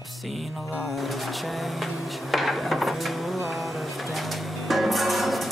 I've seen a lot of change, been through a lot of things.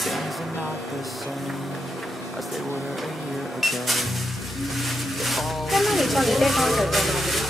Things are not the same as they were a year ago.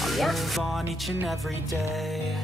I on each and every day.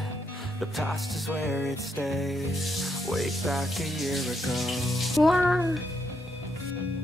The past is where it stays. Way back a year ago.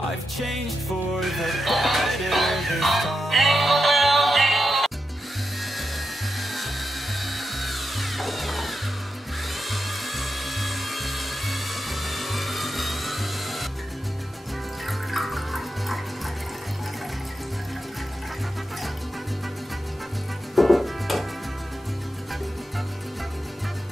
I've changed for the better this time.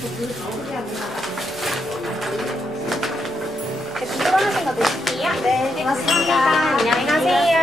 네, 궁금하신 거 드실게요. 네, 고맙습니다. 안녕히 가세요.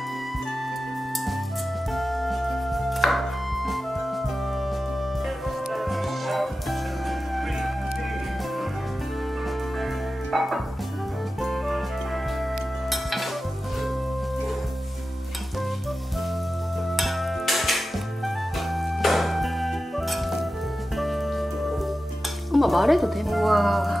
말해도 돼? 우와,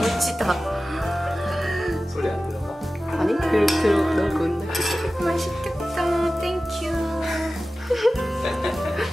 멋지다. 소리 안 들어가? 아니 들 들어 있네. 맛있겠다. Thank you.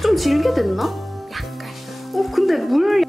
좀 질게 됐나? 약간. 어 근데 물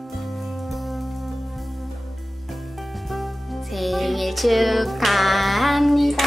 생일 축하합니다.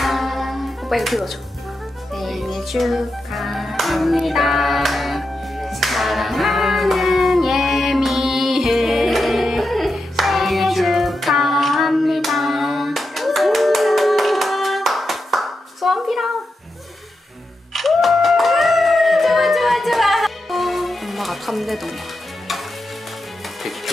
오빠 이거 들어줘. 생일 축하합니다.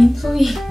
민소희. 안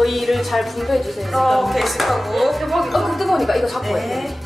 저희를 잘 분배해 주세요. 어, 배식하고. 대박이다. 어, 그 뜨거우니까 이거 잡고 해. 네.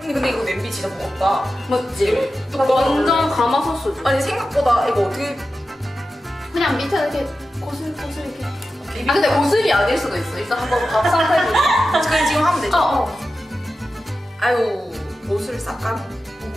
근데, 근데 이거 냄비 진짜 무겁다. 맞지? 완전 가마솥. 아니 생각보다 이거 어떻게 그냥 밑에 이렇게 고슬 고슬 이렇게. 아 근데 고슬이 아닐 수도 있어. 일단 한번 밥 상태 보자. 그냥 지금 하면 되죠? 어, 어. 아유 옷을 싹 까는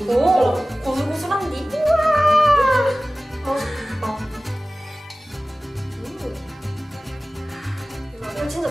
오. 고슬고슬한디 맛있 다 이거 진짜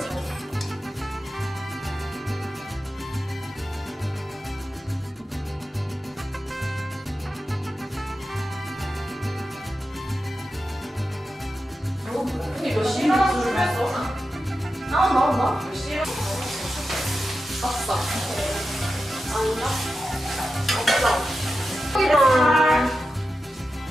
잘몇 시간 준비했어? 나온 나온 나? 몇 시간? 싹싹 아닌가? 아니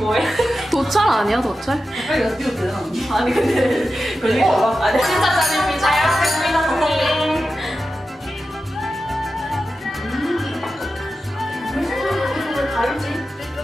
뭐해? 도철 아니야 도철? 아니 근데 거 봐. 아니 진짜 짜증이 잘 먹겠습니다 선생님.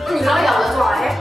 이 나이 안 좋아해?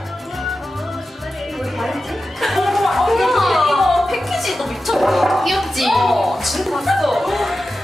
언니 이거 패키지도 미쳤다. 귀엽지? 어 진짜 봤어.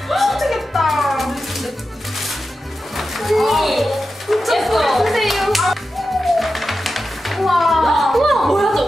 진짜. 언니 미쳤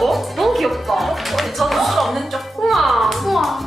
뭐야 저거? 너무 귀엽다. 저는 술 없는 쪽. 우와. 우와.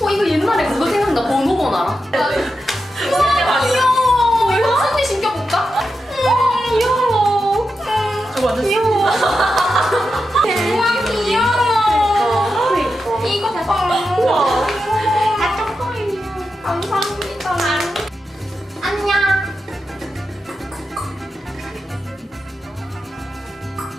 어 이거 옛날에 그거 생각나. 번호번 알아?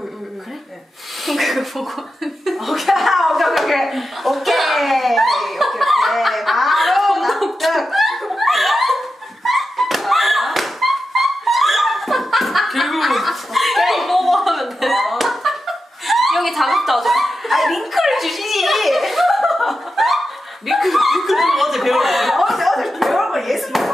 그래? 네. 그거 보고. 오케이, 오케이, 오케이, 오케이, 오케이,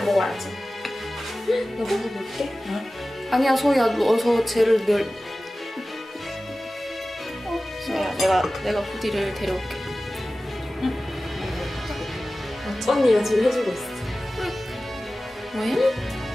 그냥 먹어야지. 나 먹어볼게. 아니야, 소희야, 너 어서 쟤를 늘. 어, 소희야, 내가 내가 후디를 데려올게. 언니가 지금 해주고 있어. 뭐야?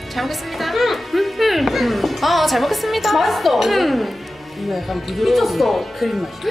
잘 먹겠습니다. 음, 음. 아, 잘 먹겠습니다. 맛있어. 음. 이거 약간 부드러운 미쳤어. 크림 맛이.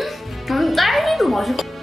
음, 딸기도 맛있고.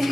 네.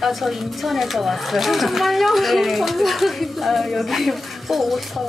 아, 저 인천에서 왔어요. 정말요? 네. 감사합니다. 아, 여기 꼭옷 사.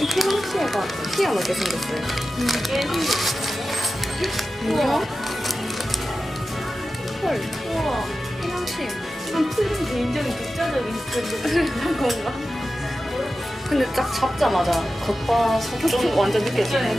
이 피망치가 희한하게 생겼어요. 뭐야? 헐, 우와, 피망치. 삼촌 개인적인 독자적인 그런 건가? 근데 딱 잡자마자 겉바 속 좀 완전 느껴지네.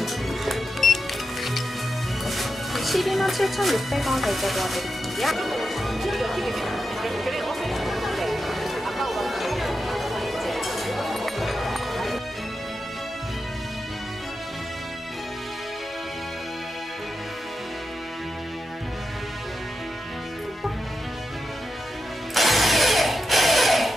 12만 7,600원 결제 도와드릴게요.